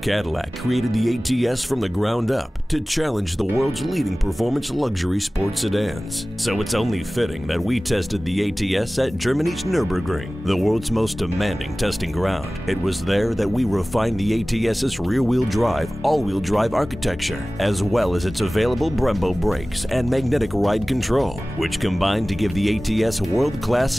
Cadillac created the ATS from the ground up to challenge the world's leading performance luxury sports sedans. So it's only fitting that we tested the ATS at Germany's Nürburgring, the world's most demanding testing ground. It was there that we refined the ATS's rear-wheel drive, all-wheel drive architecture, as well as its available Brembo brakes and magnetic ride control, which combined to give the ATS world-class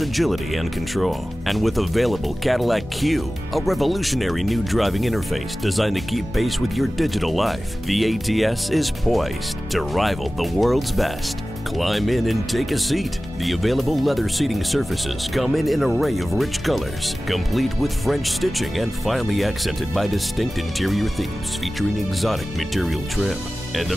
agility and control. And with available Cadillac CUE, a revolutionary new driving interface designed to keep pace with your digital life, the ATS is poised to rival the world's best. Climb in and take a seat. The available leather seating surfaces come in an array of rich colors, complete with French stitching and finely accented by distinct interior themes featuring exotic material trim. And to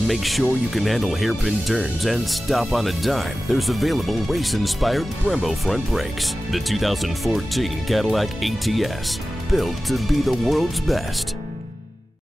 make sure you can handle hairpin turns and stop on a dime, there's available race-inspired Brembo front brakes. The 2014 Cadillac ATS, built to be the world's best.